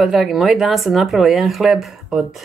Evo, dragi moji, danas sam napravila jedan hleb od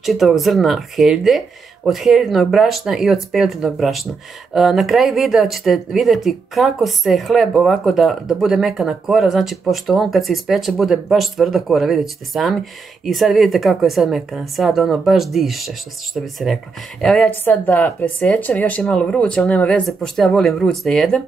čitavog zrna heljde, od heljinog brašna i od speltinog brašna. E, na kraju videa ćete vidjeti kako se hleb ovako da, da bude mekana kora, znači pošto on kad se ispeče bude baš tvrda kora, vidjet ćete sami. I sad vidite kako je sad mekana, sad ono baš diše, što, što bi se rekla. Evo ja ću sad da presečem, još je malo vruće, ali nema veze, pošto ja volim vruć da jedem.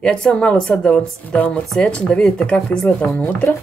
Ja ću samo malo sad da da vam odsečem, da vidite kako izgleda unutra.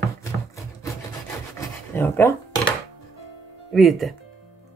Evo ga. Vidite.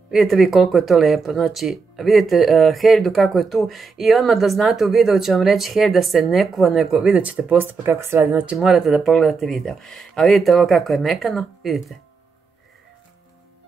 Vidite vi koliko je to lijepo. Znači, vidite uh, Heldu kako je tu. I odmah da znate u videu ću vam reći Helda se ne kuva, nego vidjet ćete postupak kako se radi. Znači, morate da pogledate video. A vidite ovo kako je mekano. Vidite.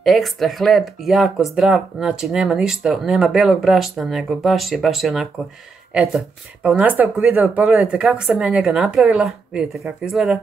Ekstra hleb, jako zdrav. Znači, nema ništa, nema belog brašna, nego baš je, baš je onako... Eto, pa u nastavku videa pogledajte kako sam ja njega napravila. Vidite kako izgleda.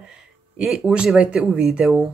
I uživajte u videu.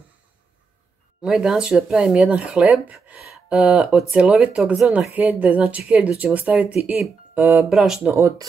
Moje danas ću da pravim jedan hleb uh, od celovitog zrna heljde, znači heljdu ćemo staviti i uh, brašno od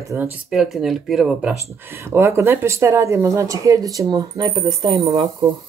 uh, znači speltino ili pirovo brašno. Ovako, najprije šta radimo, znači heljdu ćemo najprije da stavimo ovako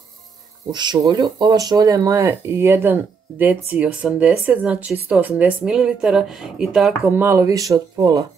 u šolju. Ova šolja je moja 1 deci 80, znači 180 ml i tako malo više od pola.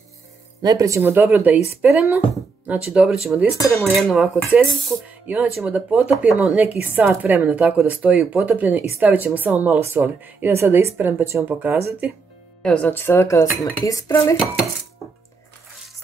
Najprije ćemo dobro da isperemo, znači dobro ćemo da isperemo jednu ovako cedinku i onda ćemo da potopimo nekih sat vremena tako da stoji u potopljenju i stavit ćemo samo malo soli. Idem sad da isperem pa ću vam pokazati. Evo znači sada kada smo isprali,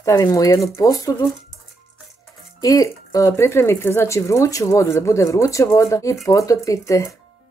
stavimo u jednu posudu i e, pripremite znači vruću vodu, da bude vruća voda i potopite,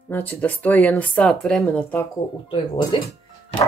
znači da stoji jedno sat vremena tako u toj vodi.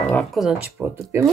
Ovako, znači potopimo.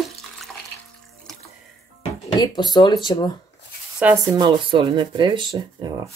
I posolit ćemo Sasvim malo soli, ne previše. Evo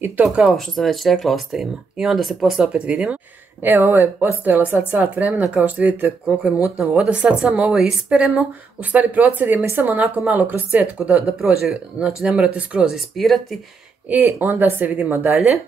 I to kao što sam već rekla ostavimo. I onda se posle opet vidimo. Evo ovo je postojalo sad sat vremena kao što vidite koliko je mutna voda. Sad samo ovo isperemo. U stvari procedimo i samo onako malo kroz cetku da, da prođe. Znači ne morate skroz ispirati. I onda se vidimo dalje.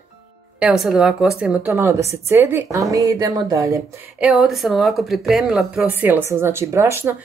Evo sad ovako ostavimo to malo da se cedi, a mi idemo dalje. Evo ovdje sam ovako pripremila, prosijela sam znači brašno. E,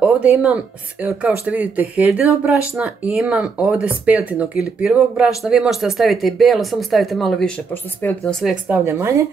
ovdje imam, e, kao što vidite, heldinog brašna i imam ovdje speltinog ili pirovog brašna. Vi možete da stavite i belo, samo stavite malo više, pošto speltino se uvijek stavlja manje.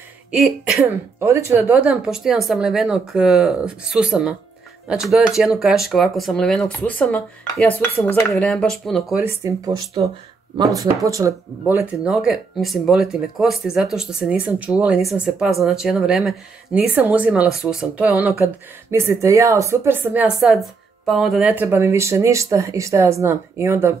I ovdje ću da dodam, pošto imam sam levenog e, susama. Znači dodat ću jednu kašiku ovako sam levenog susama. Ja susam u zadnje vrijeme baš puno koristim, pošto malo su me počele boleti noge, mislim boleti me kosti zato što se nisam čuvala i nisam se pazila, znači jedno vrijeme nisam uzimala susam. To je ono kad mislite ja super sam ja sad pa onda ne treba mi više ništa i šta ja znam. I onda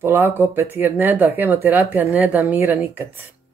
polako opet jer ne da, hemoterapija ne da mira nikad.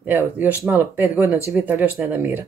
Evo, još malo, pet godina će biti, ali još ne da mira.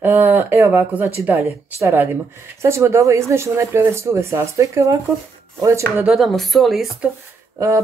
Uh, evo ovako, znači dalje, šta radimo? Sad ćemo da ovo izmešamo najprije ove suve sastojke ovako. Ovdje ćemo da dodamo sol isto,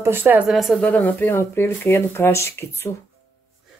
pa šta ja znam, ja sad dodam na primjer otprilike jednu kašikicu.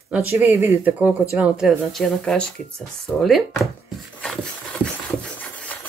Znači vi vidite koliko će vam treba, znači jedna kašikica soli.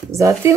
Zatim,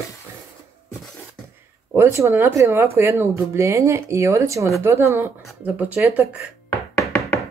ovdje ćemo da napravimo ovako jedno udubljenje i ovdje ćemo da dodamo za početak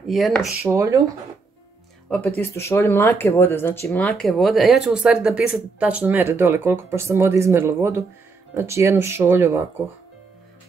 jednu šolju, opet istu šolju, mlake vode, znači mlake vode, a ja ću u stvari da pisati tačno mere dole koliko, pošto sam ovdje izmerila vodu, znači jednu šolju ovako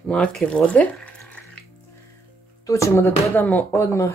mlake vode. Tu ćemo da dodamo odmah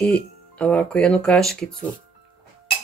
i ovako jednu kaškicu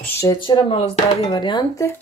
šećera, malo zdravije varijante.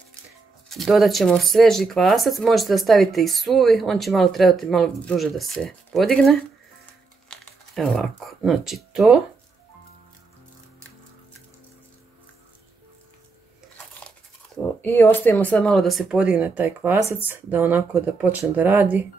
Dodat ćemo sveži kvasac, možete da stavite i suvi, on će malo trebati malo duže da se podigne. Evo ovako, znači to. I ostavimo sad malo da se podigne taj kvasac, da onako da počne da radi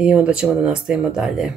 i onda ćemo da nastavimo dalje.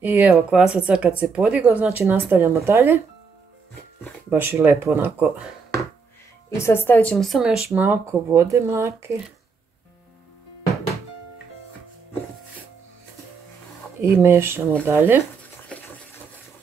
I evo kvasaca kad se podigo, znači nastavljamo dalje. Baš je lepo onako. I sad stavit ćemo samo još malko vode mlake. I mešamo dalje.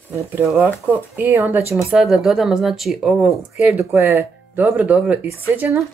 Najprije ovako. I onda ćemo sada da dodamo znači ovu heldu koja je dobro, dobro isceđena.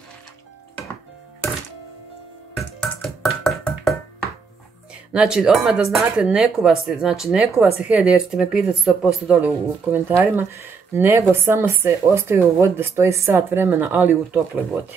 Znači, odmah da znate, ne kuva se, znači ne kuva se helje, jer ćete me pitati 100% dole u, komentarima, nego samo se ostaje u vodi da stoji sat vremena, ali u toploj vodi.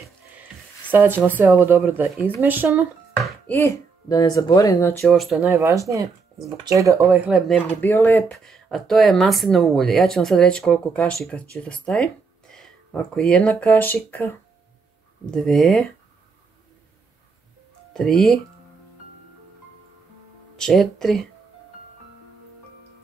Sada ćemo sve ovo dobro da izmešamo i da ne zaboravim, znači ovo što je najvažnije, zbog čega ovaj hleb ne bi bio lep, a to je maslinovo ulje. Ja ću vam sad reći koliko kašika će da staje. Ovako jedna kašika, dve, tri, četiri,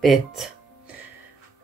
pet.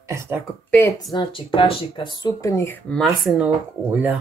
Eto tako, pet znači kašika supenih maslinovog ulja.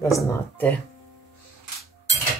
Da znate.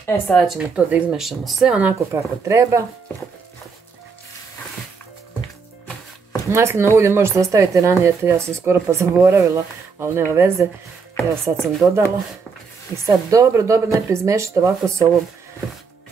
E, sada ćemo to da izmešamo sve onako kako treba. Maslino ulje možete ostaviti ranije, ja sam skoro pa zaboravila, ali nema veze. Evo sad sam dodala. I sad dobro, dobro najprije izmešati ovako sa ovom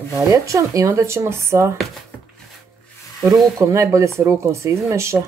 varjačom i onda ćemo sa rukom, najbolje sa rukom se izmeša.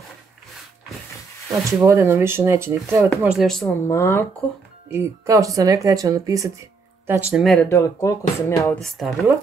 Znači vode nam više neće ni trebati, možda još samo malko. I kao što sam rekla, ja ću vam napisati tačne mere dole koliko sam ja ovdje stavila.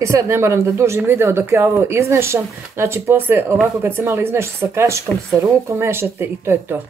I sad ne moram da dužim video dok ja ovo izmešam. Znači poslije ovako kad se malo izmeša sa kašikom, sa rukom mešate i to je to.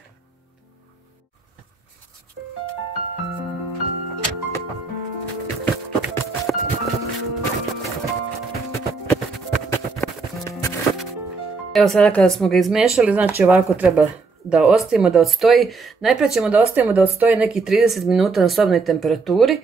Evo sada kada smo ga izmešali, znači ovako treba da ostavimo da odstoji. Najprije ćemo da ostavimo da odstoji neki 30 minuta na sobnoj temperaturi.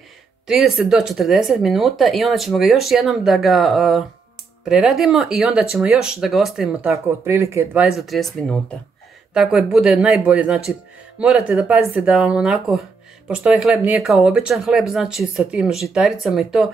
30 do 40 minuta i onda ćemo ga još jednom da ga preradimo i onda ćemo još da ga ostavimo tako otprilike 20 do 30 minuta. Tako je bude najbolje, znači morate da pazite da vam onako, pošto ovaj hleb nije kao običan hleb, znači sa tim žitaricama i to,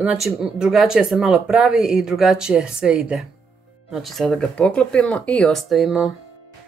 znači drugačije se malo pravi i drugačije sve ide. Znači sada ga poklopimo i ostavimo.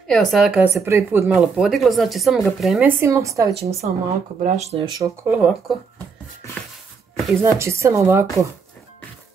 Evo sada kada se prvi put malo podiglo, znači samo ga premjesimo, stavit ćemo samo malo brašna još okolo ovako. I znači samo ovako.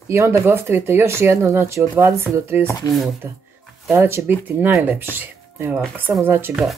I onda ga ostavite još jedno, znači od 20 do 30 minuta. Tada će biti najlepši. Evo ovako, samo znači ga,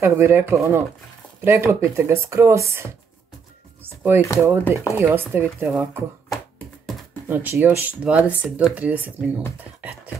kako bi rekao, ono, preklopite ga skroz, spojite ovdje i ostavite ovako. Znači još 20 do 30 minuta. Eto.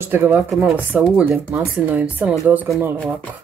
Možete ga ovako malo sa uljem maslinovim, samo dozgo malo ovako.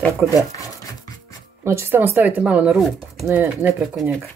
Tako da, znači samo stavite malo na ruku, ne, ne preko njega.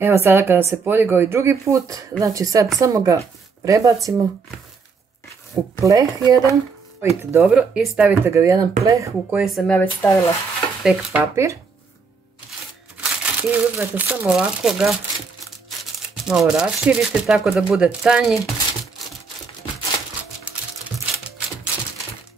Evo sada kada se podigao i drugi put, znači sad samo ga prebacimo u pleh jedan. Vidite dobro i stavite ga u jedan pleh u koji sam ja već stavila tek papir. I uzmete samo ovako ga malo raširite tako da bude tanji.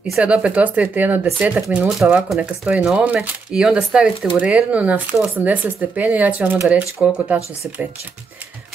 I sad opet ostavite jedno desetak minuta ovako neka stoji na ovome i onda stavite u rernu na 180 stepeni, ja ću vam onda reći koliko tačno se peče.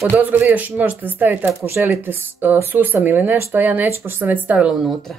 Od ozgo vi još možete staviti ako želite susam ili nešto, a ja neću pošto sam već stavila unutra.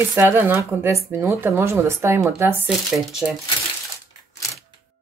I sada nakon 10 minuta možemo da stavimo da se peče.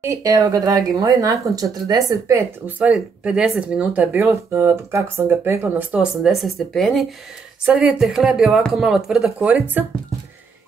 I evo ga dragi moji, nakon 45, u stvari 50 minuta je bilo e, kako sam ga pekla na 180 stepeni. Sad vidite hleb je ovako malo tvrda korica.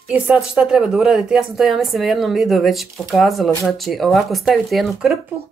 I sad šta treba da uradite, ja sam to ja mislim u jednom videu već pokazala, znači ovako stavite jednu krpu,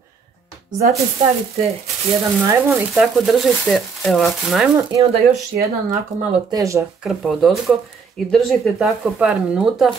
zatim stavite jedan najlon i tako držite ovako najlon i onda još jedan onako malo teža krpa od ozgo i držite tako par minuta,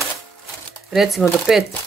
recimo do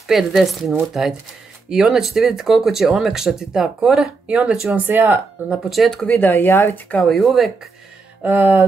5-10 minuta, ajde i onda ćete vidjeti koliko će omekšati ta kora. I onda ću vam se ja na početku videa javiti kao i uvek e,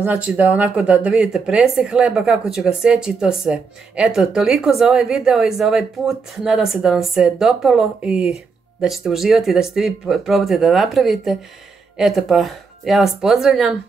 znači da onako da, vidite presjeh hleba kako ću ga seći i to sve. Eto toliko za ovaj video i za ovaj put. Nadam se da vam se dopalo i da ćete uživati da ćete vi probati da napravite. Eto pa ja vas pozdravljam.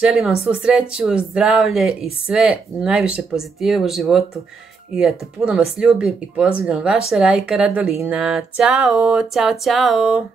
Želim vam svu sreću zdravlje i sve najviše pozitive u životu i eto, puno vas ljubim i pozdravljam vaša Rajka Radolina. Ćao, čao, čao.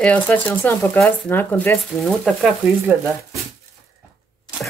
Evo, sad ću vam samo pokazati nakon 10 minuta kako izgleda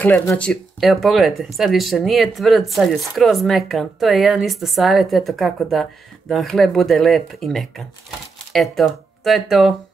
hleb. Znači, evo pogledajte, sad više nije tvrd, sad je skroz mekan. To je jedan isto savjet, eto kako da, da hleb bude lep i mekan. Eto, to je to.